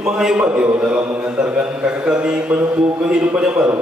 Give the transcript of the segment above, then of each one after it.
mengayu Bagio dalam mengantarkan kakak kami menempuh kehidupan yang baru.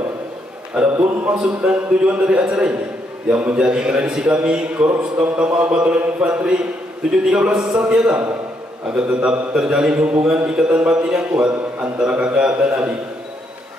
Adapun maksud dan tujuan dari acara ini yang menjadi tradisi kami Korps Tamtama Batalion Infanteri 713 Satyatama agar tetap terjalin hubungan ikatan batin yang kuat antara kakak dan adik.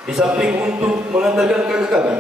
Di samping untuk mengantarkan kakak kami,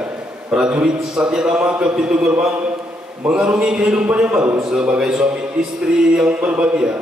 prajurit Satyatama ke pintu gerbang mengarungi kehidupan yang baru sebagai suami istri yang berbahagia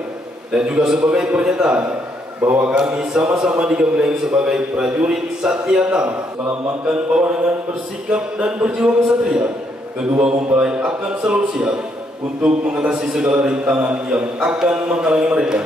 dan juga sebagai pernyataan bahwa kami sama-sama digembleng sebagai prajurit Satyatama melambangkan bahwa dengan bersikap dan berjiwa kesatria kedua mempelai akan selalu siap untuk mengatasi segala rintangan yang akan menghalangi mereka.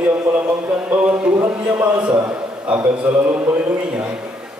Yang melambangkan bahwa Tuhan Yang Maha akan selalu melindunginya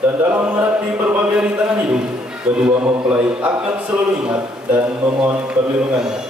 dan dalam menghadapi berbagai rintangan hidup, kedua mempelai akan selalu ingat dan memohon perlindungannya.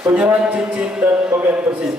Penyerahan cincin dan pakaian bersih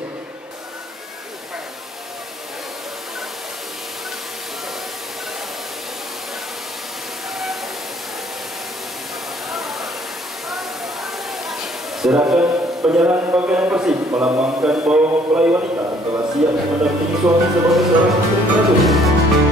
Sedangkan penyerahan pakaian bersih melambangkan bahwa mempelai wanita telah siap mendampingi suami sebagai seorang istri.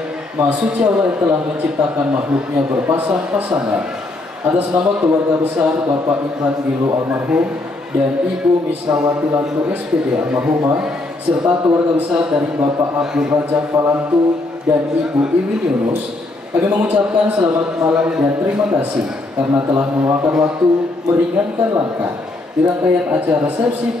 Suci Allah yang telah menciptakan makhluknya berpasang-pasangan. Atas nama keluarga besar Bapak Imran Gilo almarhum dan Ibu Misrawati Lantu SPD almarhumah serta keluarga besar dari Bapak Abdul Rajak Falantu dan Ibu Iwin Yunus kami mengucapkan selamat malam dan terima kasih karena telah meluangkan waktu meringankan langkah di rangkaian acara resepsi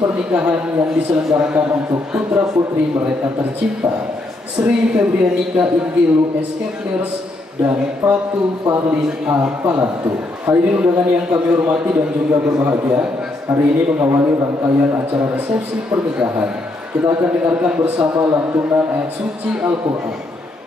pernikahan yang diselenggarakan untuk putra putri mereka tercinta Sri Febrianika Inggilu S. Keplers dan Pratu Farlin A. Palantu. Hadirin undangan yang kami hormati dan juga berbahagia, hari ini mengawali rangkaian acara resepsi pernikahan. Kita akan dengarkan bersama lantunan ayat suci Al-Quran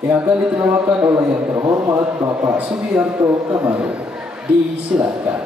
yang akan diterangkan oleh yang terhormat Bapak Sugiarto Kamaru. Disilakan.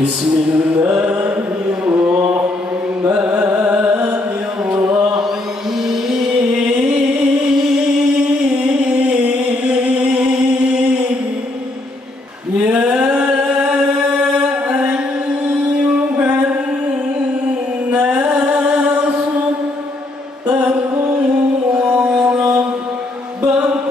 بسم الله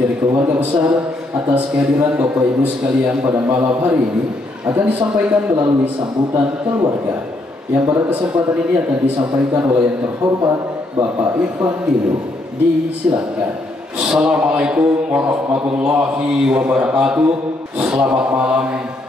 dari keluarga besar atas kehadiran Bapak Ibu sekalian pada malam hari ini akan disampaikan melalui sambutan keluarga yang pada kesempatan ini akan disampaikan oleh yang terhormat Bapak Irfan Dilu. Disilakan. Assalamualaikum warahmatullahi wabarakatuh Selamat malam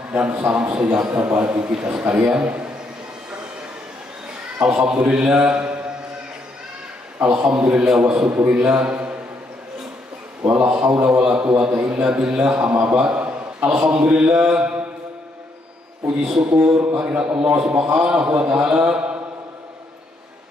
dan salam sejahtera bagi kita sekalian Alhamdulillah Alhamdulillah wa syukurillah Wala hawla wala quwata illa billah amabad Alhamdulillah Puji syukur kehadirat Allah subhanahu wa ta'ala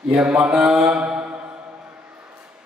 Yang mana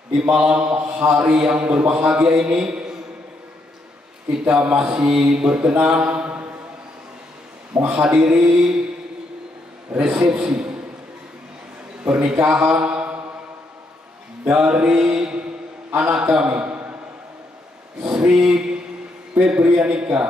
di malam hari yang berbahagia ini kita masih berkenan menghadiri resepsi pernikahan dari anak kami Sri Febrianika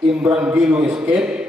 Imran Gilu Escape.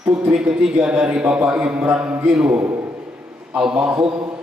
Putri ketiga dari Bapak Imran Gilu almarhum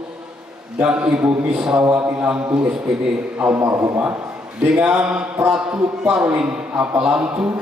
dan Ibu Misrawati Lantu SPD almarhumah dengan Pratu Parlin Apalantu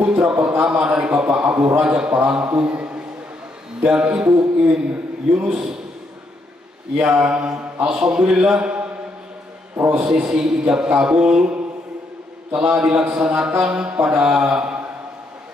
putra pertama dari Bapak Abu Raja Parantu dan Ibu Iwin Yunus yang Alhamdulillah prosesi ijab kabul telah dilaksanakan pada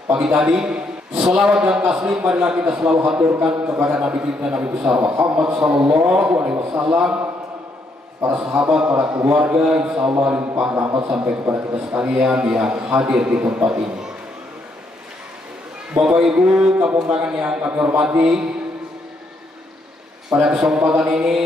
pagi tadi Selawat dan taslim marilah kita selalu haturkan kepada Nabi kita Nabi besar Muhammad Sallallahu Alaihi Wasallam, para sahabat, para keluarga, insya Allah limpah rahmat sampai kepada kita sekalian yang hadir di tempat ini. Bapak Ibu, kamu yang kami hormati, pada kesempatan ini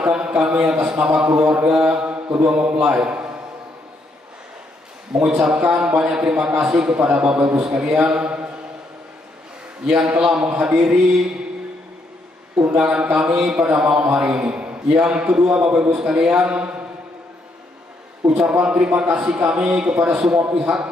perkenankan kami atas nama keluarga kedua mempelai mengucapkan banyak terima kasih kepada Bapak Ibu sekalian yang telah menghadiri undangan kami pada malam hari ini. Yang kedua Bapak Ibu sekalian, ucapan terima kasih kami kepada semua pihak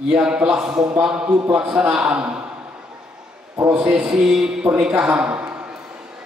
yang telah membantu pelaksanaan prosesi pernikahan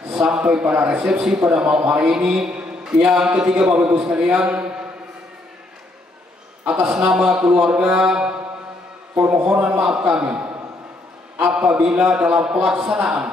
sampai pada resepsi pada malam hari ini. Yang ketiga Bapak Ibu sekalian, atas nama keluarga permohonan maaf kami apabila dalam pelaksanaan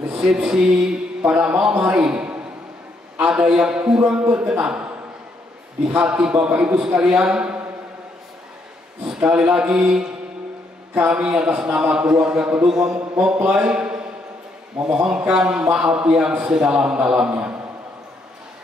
resepsi pada malam hari ini ada yang kurang berkenan di hati Bapak Ibu sekalian sekali lagi kami atas nama keluarga pendukung Moplay memohonkan maaf yang sedalam-dalamnya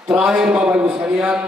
terakhir Bapak Ibu sekalian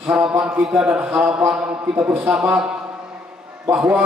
harapan kita dan harapan kita bersama bahwa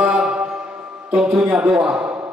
tentunya doa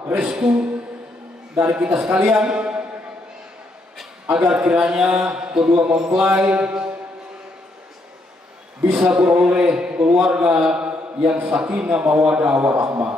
restu dari kita sekalian agar kiranya kedua mempelai bisa beroleh keluarga yang sakinah mawadah warahmah.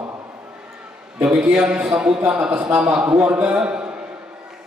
Demikian sambutan atas nama keluarga.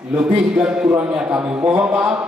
Lebih dan kurangnya kami mohon maaf.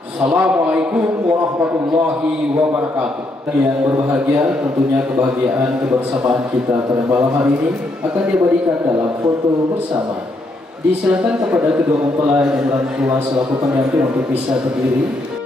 Assalamualaikum warahmatullahi wabarakatuh. Yang berbahagia, tentunya kebahagiaan kebersamaan kita pada malam hari ini akan diabadikan dalam foto bersama. Disilakan kepada kedua mempelai dan orang tua selaku pendamping untuk bisa berdiri.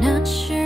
Not sure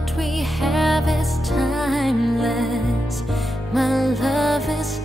What we have is timeless. My love is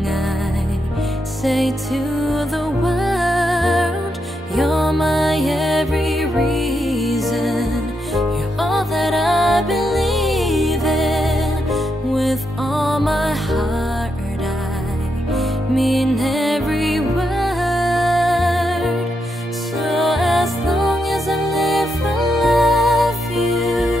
as long as I live, I love you.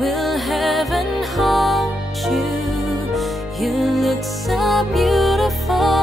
Will heaven hold you? You look so beautiful